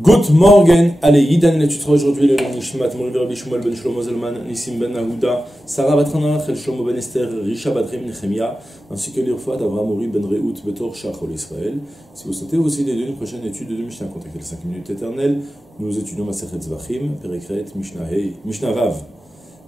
Good morning, allez, Yidan étudiera aujourd'hui le nom Nishmat Moliver Bishmuel ben Shlomo Zelman, Nissim ben Nahuda, Sarah Batranat, El Shlomo ben Esther, Risha Batrim Nechemia, ainsi que l'Irfat Avraham Ori ben Rehout Betor Shachol Israël. Si vous souhaitez aussi les deux, une prochaine étude de Mishnah, contactez les 5 minutes éternelles. Nous étudions Masechet Zvachim, Perikret, Mishnah Hei, Mishnah Vav.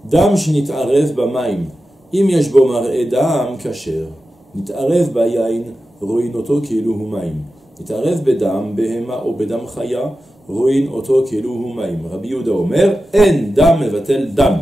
Dam Shinitarev Bamaim, Im Yeshbo Mar'e Dam Kasher, Nitarev Bayain, Roinoto Keilu Humaim. מתערב בדם, בהמה או בדם חיה, רואים אותו כאילו הוא מים. רבי יהודה אומר, אין דם מבטל דם.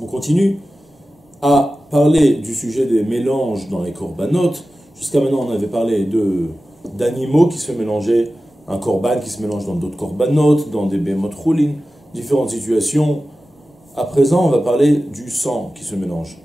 On continue à parler du sujet des mélanges dans les corbanotes. Jusqu'à maintenant, on avait parlé de d'animaux qui se mélangeaient, un corban qui se mélange dans d'autres corbanotes, dans des bémot roulin, différentes situations. À présent, on va parler du sang qui se mélange.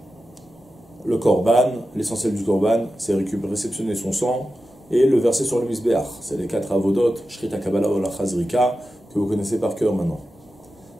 Le corban, l'essentiel du corban, c'est réceptionner son sang, et le verset sur le Misbeach. C'est les quatre avodot, Shrita Kabbalah ou la Chazrika, que vous connaissez par cœur maintenant.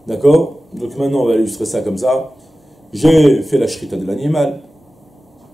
D'accord? Donc maintenant, on va illustrer ça comme ça. J'ai fait la Shrita de l'animal,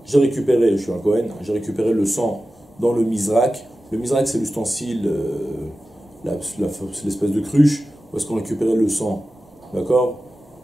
j'ai récupéré, je suis un Kohen, j'ai récupéré le sang dans le Mizrak. Le Mizrak, c'est l'ustensile, euh, l'espèce de cruche où est-ce qu'on récupérait le sang. D'accord?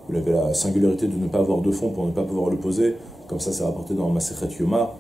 Vous avez la singularité de ne pas avoir de fond pour ne pas pouvoir le poser. Comme ça, c'est rapporté dans Maserhet Yoma.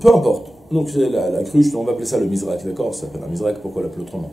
Peu importe. Donc la, la, cruche, on va appeler ça le misrak, d'accord Ça s'appelle un misrak, pourquoi l'appeler autrement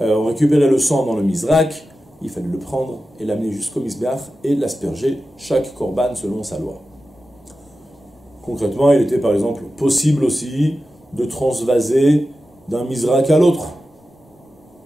euh, On récupérait le sang dans le misrak, il fallait le prendre et l'amener jusqu'au misbeach et l'asperger, chaque korban selon sa loi. Concrètement, il était par exemple possible aussi de transvaser d'un misrak à l'autre.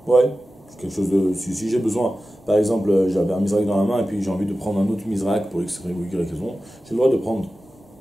Ouais, quelque chose de. Si, j'ai besoin, par exemple, j'avais un misrak dans la main et puis j'ai envie de prendre un autre misrak pour X ou Y raison, j'ai le droit de prendre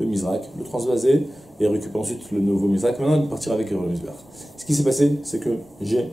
le misrak, le transvaser et récupérer ensuite le nouveau misrak. Maintenant, de partir avec le misrak. Ce qui s'est passé, c'est que j'ai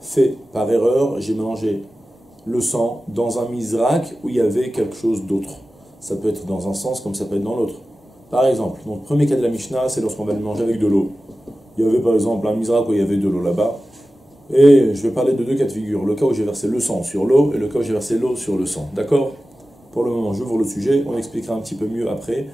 fait par erreur, j'ai mélangé le sang dans un misrak où il y avait quelque chose d'autre. Ça peut être dans un sens comme ça peut être dans l'autre. Par exemple, le premier cas de la Mishnah, c'est lorsqu'on va le manger avec de l'eau. Il y avait par exemple un misrak où il y avait de l'eau là-bas. Et je vais parler de deux cas de figure. Le cas où j'ai versé le sang sur l'eau et le cas où j'ai versé l'eau sur le sang. D'accord? Pour le moment, j'ouvre le sujet. On expliquera un petit peu mieux après.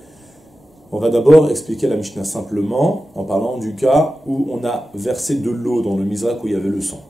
On va d'abord expliquer la Mishnah simplement en parlant du cas où on a versé de l'eau dans le misrak où il y avait le sang.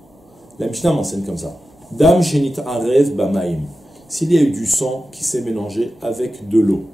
La Mishnah m'enseigne comme ça. Dam shenit arev bamaim. S'il y a eu du sang qui s'est mélangé avec de l'eau.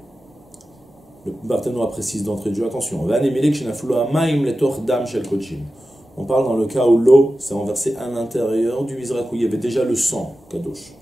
Le Barthénois précise d'entrée de jeu, attention. On parle dans le cas où l'eau s'est renversée à l'intérieur du misrak où il y avait déjà le sang, kadosh.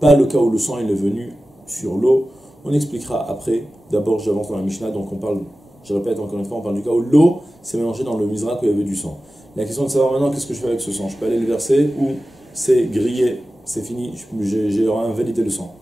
Pas le cas où le sang est venu sur l'eau. On expliquera après D'abord, j'avance dans la Mishnah, donc on parle, je répète encore une fois, on parle du cas où l'eau s'est mélangée dans le misrak où il y avait du sang. La question de savoir maintenant qu'est-ce que je fais avec ce sang? Je peux aller le verser ou c'est grillé, c'est fini, j'ai invalidé le sang.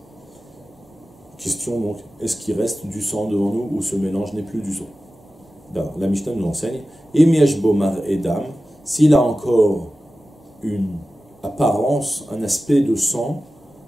Question donc, est-ce qu'il reste du sang devant nous ou ce mélange n'est plus du sang? Ben, La Mishnah nous enseigne, Emiesh Bomar Edam, s'il a encore une apparence, un aspect de sang,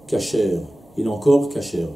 cachère, il est encore cachère.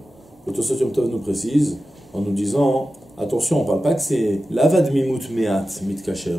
Le Tosot nous précise en nous disant attention, on ne parle pas que c'est l'avad mimut meat mit kacher.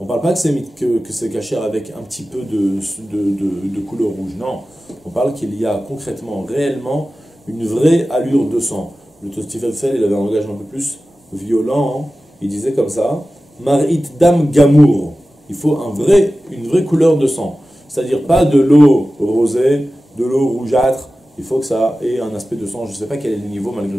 On ne parle pas que c'est que, que kacher avec un petit peu de, de, couleur rouge. Non, on parle qu'il y a concrètement, réellement, une vraie allure de sang. Le Tostifelsel, il avait un langage un peu plus violent. Il disait comme ça Marit dam gamour. Il faut un vrai, une vraie couleur de sang. C'est-à-dire pas de l'eau rosée, de l'eau rougeâtre. Il faut que ça ait un aspect de sang. Je ne sais pas quel est le niveau malgré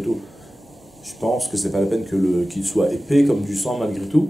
tout je pense que c'est pas la peine qu'il soit épais comme du sang malgré tout.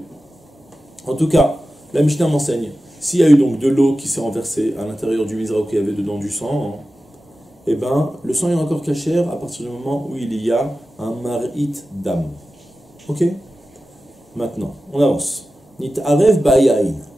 En tout cas, la Mishnah m'enseigne, s'il y a eu donc de l'eau qui s'est renversée à l'intérieur du misra où il y avait dedans du sang, eh ben, le sang est encore caché à partir du moment où il y a un marit d'âme. Ok? Maintenant, on avance. Nit arev.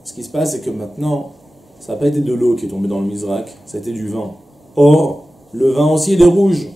Ce qui se passe, c'est que maintenant, ça n'a pas été de l'eau qui est tombée dans le misrak, ça a été du vin. Or, le vin aussi, il est rouge.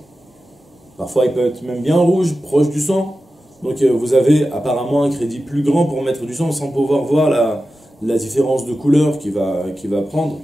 Parfois, il peut être même bien rouge, proche du sang. Donc, euh, vous avez apparemment un crédit plus grand pour mettre du sang sans pouvoir voir la, différence de couleur qu'il va, prendre.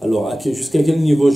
Alors, jusqu'à quel niveau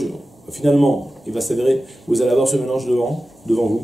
Finalement, il va s'avérer, vous allez avoir ce mélange devant, vous.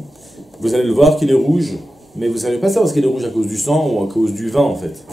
Vous allez le voir qu'il est rouge, mais vous ne savez pas savoir ce qu'il est rouge à cause du sang ou à cause du vin, en fait.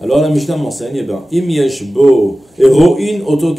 Alors, la Mishnah m'enseigne, eh ben, bo, oto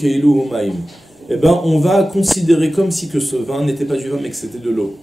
Eh ben, on va considérer comme si que ce vin n'était pas du vin, mais que c'était de l'eau.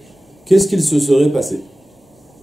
Qu'est-ce qu'il se serait passé?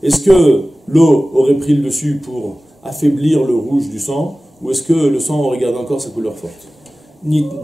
Est-ce que l'eau aurait pris le dessus pour affaiblir le rouge du sang, ou est-ce que le sang gardé encore sa couleur forte?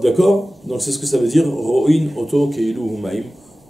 D'accord? Donc c'est ce que ça veut dire, ro'in oto keilu.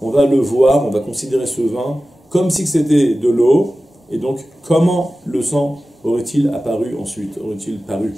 On va le voir, on va considérer ce vin comme si c'était de l'eau, et donc comment le sang aurait-il apparu ensuite, aurait-il paru?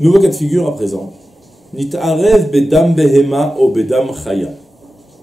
Nouveau cas de figure à présent. Nit'arev bedam behema o bedam chaya.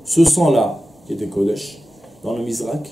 Ce sang-là, qui était Kodesh, dans le Mizrak,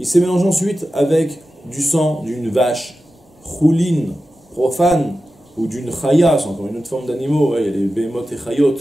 il s'est mélangé ensuite avec du sang d'une vache, choulin, profane, ou d'une chaya, c'est encore une autre forme d'animaux, il y a les behemoth et chayot.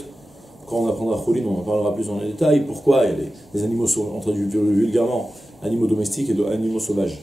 Quand on apprendra choulin, on en parlera plus dans les détails. Pourquoi Il y a les, animaux, on traduit vulgairement, animaux domestiques et animaux sauvages.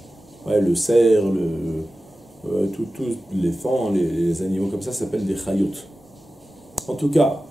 Ouais, le cerf, le, euh, tous les fans, les, animaux comme ça s'appellent des chayot. En tout cas,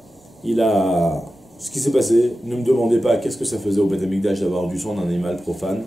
il a ce qui s'est passé. Ne me demandez pas qu'est-ce que ça faisait au Beth d'avoir du sang d'un animal profane.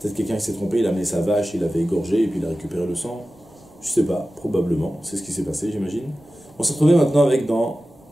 Peut-être quelqu'un qui s'est trompé, il a amené sa vache, il l'avait égorgé et puis il a récupéré le sang. Je sais pas, probablement. C'est ce qui s'est passé, j'imagine. On s'est retrouvé maintenant avec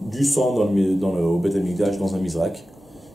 du sang dans le, dans dans un misrak.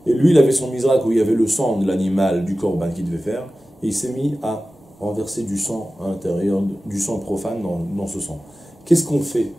Et lui, il avait son misrak où il y avait le sang de l'animal, du corban qu'il devait faire. Et il s'est mis à renverser du sang à l'intérieur, du sang profane dans ce sang. Qu'est-ce qu'on fait?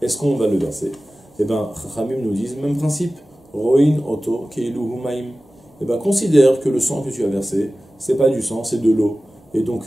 Est-ce qu'on va le verser? Eh bien, Khamim nous disent, même principe, Roin Oto Keilu Humaim. Eh bien, considère que le sang que tu as versé, c'est pas du sang, c'est de l'eau. Et donc,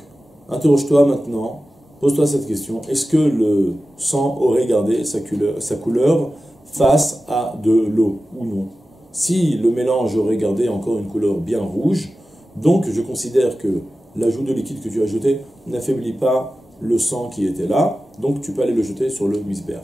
interroge-toi maintenant, pose-toi cette question est-ce que le sang aurait gardé sa couleur, sa couleur face à de l'eau ou non? Si le mélange aurait gardé encore une couleur bien rouge, donc je considère que l'ajout de liquide que tu as ajouté n'affaiblit pas le sang qui était là, donc tu peux aller le jeter sur le misber.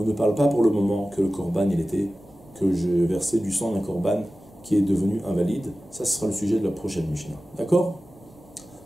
On ne parle pas pour le moment que le korban il était, que j'ai versé du sang d'un korban qui est devenu invalide. Ça, ce sera le sujet de la prochaine Mishnah. D'accord?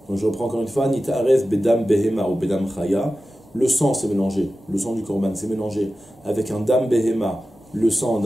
Donc je reprends encore une fois, Nita'arez bedam behema ou bedam chaya. Le sang s'est mélangé, le sang du korban s'est mélangé avec un dam behema, le sang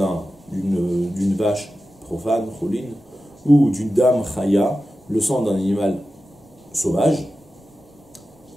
d'une vache profane, choline, ou d'une dame chaya, le sang d'un animal sauvage,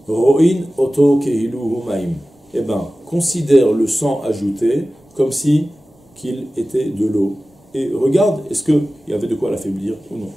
Ro'in oto kehilu humaim. Eh bien, considère le sang ajouté comme si qu'il était de l'eau. Et regarde, est-ce qu'il y avait de quoi l'affaiblir ou non?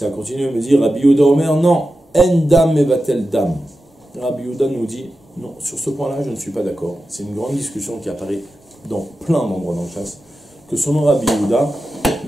A continué à me dire, Rabbi Yehuda Omer, non, en dam evatel dam? Rabbi Yehuda nous dit, non, sur ce point-là, je ne suis pas d'accord. C'est une grande discussion qui apparaît dans plein d'endroits dans le chasse. Que selon Rabbi Yehuda,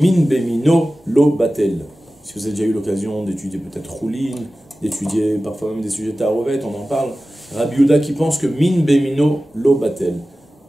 min bemino lo batel. Si vous avez déjà eu l'occasion d'étudier peut-être Roulin, d'étudier parfois même des sujets Tarovet, on en parle. Rabbi Yehuda qui pense que min bemino lo batel.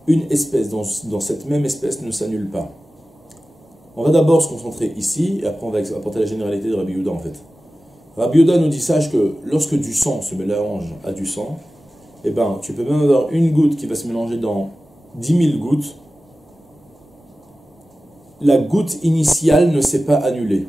Une espèce dans, dans cette même espèce ne s'annule pas. On va d'abord se concentrer ici, et après on va apporter la généralité de Rabbi Yehuda en fait. Rabbi Yehuda nous dit sage que lorsque du sang se mélange à du sang, eh ben, tu peux même avoir une goutte qui va se mélanger dans 10 000 gouttes. La goutte initiale ne s'est pas annulée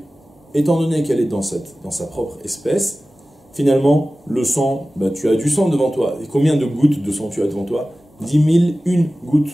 étant donné qu'elle est dans, sa propre espèce, finalement, le sang, bah, tu as du sang devant toi. Et combien de gouttes de sang tu as devant toi? 10 000, une goutte.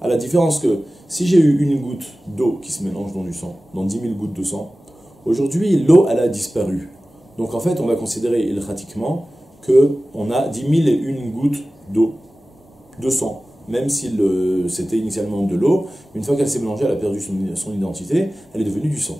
À la différence que si j'ai eu une goutte d'eau qui se mélange dans du sang, dans 10 000 gouttes de sang, aujourd'hui, l'eau, elle a disparu. Donc en fait, on va considérer ilratiquement qu'on a 10 000 et une gouttes d'eau, de sang. Même si c'était initialement de l'eau, une fois qu'elle s'est mélangée, elle a perdu son identité, elle est devenue du sang.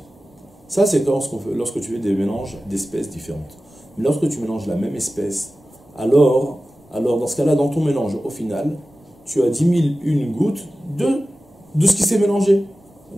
Ça, c'est lorsque tu fais des mélanges d'espèces différentes. Mais lorsque tu mélanges la même espèce, alors, alors dans ce cas-là, dans ton mélange, au final, tu as 10 000 une goutte de, de ce qui s'est mélangé.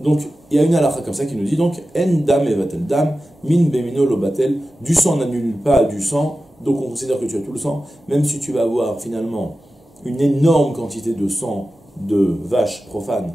Donc, il y a une halakha comme ça qui nous dit donc en dam evatel dam, min bemino lobatel, du sang n'annule pas du sang, donc on considère que tu as tout le sang, même si tu vas avoir finalement une énorme quantité de sang de vache profane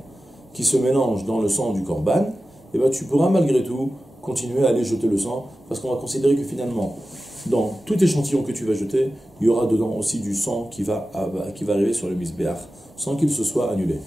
qui se mélange dans le sang du korban, et eh ben tu pourras malgré tout continuer à aller jeter le sang, parce qu'on va considérer que finalement, dans tout échantillon que tu vas jeter, il y aura dedans aussi du sang qui va, qui va arriver sur le misbéach, sans qu'il se soit annulé.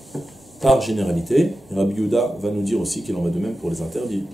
Par généralité, Rabbi Yuda va nous dire aussi qu'il en va de même pour les interdits.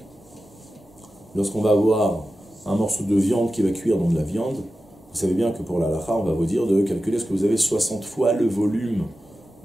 Lorsqu'on va avoir un morceau de viande qui va cuire dans de la viande, vous savez bien que pour la lacha, on va vous dire de calculer ce que vous avez 60 fois le volume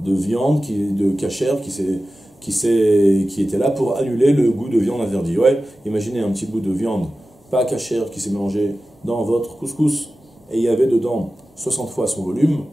de viande, qui, de cachère qui s'est qui, qui était là pour annuler le goût de viande interdit. Ouais, imaginez un petit bout de viande pas cachère qui s'est mélangé dans votre couscous et il y avait dedans 60 fois son volume,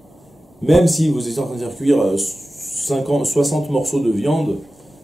même si vous étiez en train de faire cuire 50, euh, 60 morceaux de viande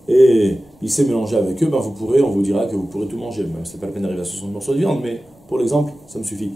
et il s'est mélangé avec eux, ben vous pourrez, on vous dira que vous pourrez tout manger. Même c'est pas la peine d'arriver à 60 morceaux de viande, mais pour l'exemple, ça me suffit.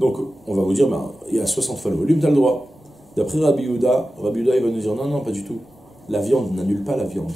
Donc on va vous dire, ben, il y a 60 fois le volume, tu as le droit. D'après Rabbi Yehuda, Rabbi Yehuda il va nous dire non, non, pas du tout. La viande n'annule pas la viande.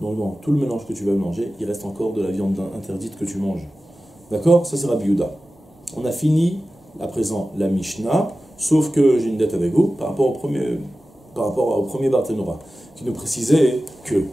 Donc, non, tout le mélange que tu vas manger, il reste encore de la viande interdite que tu manges. D'accord? Ça, c'est Rabbi. On a fini à présent la Mishnah, sauf que j'ai une dette avec vous par rapport au premier, par Barthénora, qui nous précisait que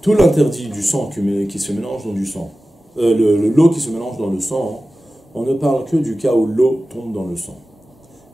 tout l'interdit du sang qui, se mélange dans du sang, euh, le, l'eau qui se mélange dans le sang, on ne parle que du cas où l'eau tombe dans le sang.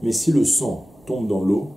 Mais si le sang tombe dans l'eau,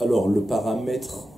alors le paramètre,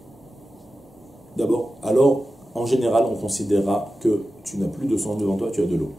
d'abord, alors en général on considérera que tu n'as plus de sang devant toi, tu as de l'eau.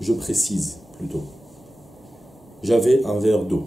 Je précise plutôt. J'avais un verre d'eau,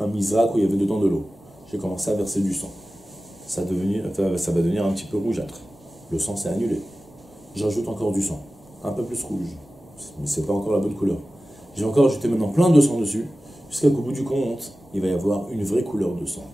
un misrak où il y avait dedans de l'eau. J'ai commencé à verser du sang. Ça, ça va devenir un petit peu rougeâtre. Le sang s'est annulé. J'ajoute encore du sang, un peu plus rouge, mais c'est pas encore la bonne couleur. J'ai encore ajouté maintenant plein de sang dessus, jusqu'à qu'au bout du compte, il va y avoir une vraie couleur de sang.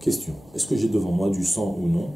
Question, est-ce que j'ai devant moi du sang ou non?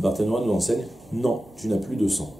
Barthénois nous enseigne, non, tu n'as plus de sang.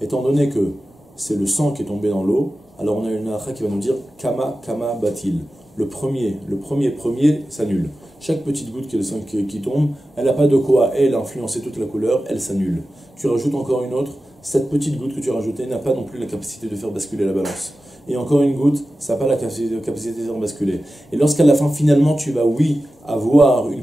Étant donné que c'est le sang qui est tombé dans l'eau, alors on a une arra qui va nous dire Kama, Kama, Batil. Le premier, le premier, premier s'annule. Chaque petite goutte qui, qui tombe, elle n'a pas de quoi, elle, influencer toute la couleur, elle s'annule. Tu rajoutes encore une autre, cette petite goutte que tu as rajoutée n'a pas non plus la capacité de faire basculer la balance. Et encore une goutte, ça n'a pas la capacité de faire basculer. Et lorsqu'à la fin, finalement, tu vas, oui, avoir une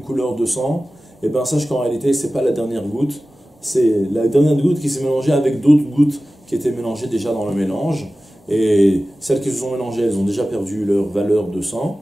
couleur de sang, et eh bien sache qu'en réalité, c'est pas la dernière goutte, c'est la dernière goutte qui s'est mélangée avec d'autres gouttes qui étaient mélangées déjà dans le mélange. Et celles qui se sont mélangées, elles ont déjà perdu leur valeur de sang.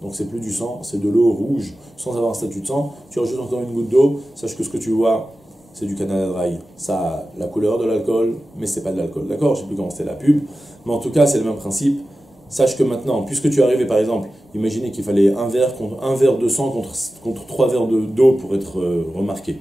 Donc c'est plus du sang, c'est de l'eau rouge sans avoir un statut de sang. Tu rajoutes encore une goutte d'eau, sache que ce que tu vois, c'est du Canada Dry. Ça a la couleur de l'alcool, mais c'est pas de l'alcool. D'accord? Je sais plus comment c'était la pub. Mais en tout cas, c'est le même principe. Sache que maintenant, puisque tu es arrivé par exemple, imaginez qu'il fallait un verre, contre, un verre de sang contre, contre trois verres d'eau pour être euh, remarqué.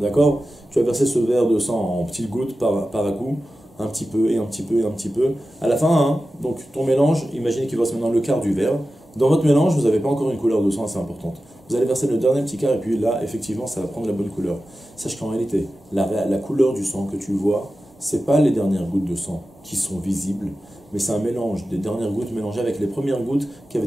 D'accord? Tu vas verser ce verre de sang en petites gouttes par, par à coup un petit peu et un petit peu et un petit peu. À la fin, hein, donc ton mélange, imaginez qu'il reste maintenant le quart du verre. Dans votre mélange, vous n'avez pas encore une couleur de sang assez importante. Vous allez verser le dernier petit quart et puis là, effectivement, ça va prendre la bonne couleur. Sache qu'en réalité, la, la, couleur du sang que tu vois, c'est pas les dernières gouttes de sang qui sont visibles, mais c'est un mélange des dernières gouttes mélangées avec les premières gouttes qui avaient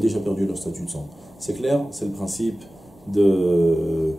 déjà perdu leur statut de sang. C'est clair C'est le principe de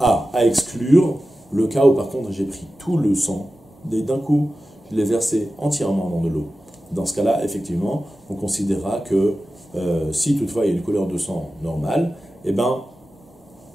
à exclure le cas où par contre j'ai pris tout le sang d'un coup je l'ai versé entièrement dans de l'eau. Dans ce cas-là, effectivement, on considérera que euh, si toutefois il y a une couleur de sang normale, eh ben,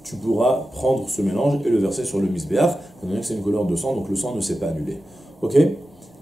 tu pourras prendre ce mélange et le verser sur le misbéach, étant donné que c'est une couleur de sang, donc le sang ne s'est pas annulé. Ok?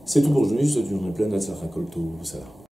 C'est tout pour aujourd'hui, je vous souhaite une journée pleine d'Atzlachakol tout,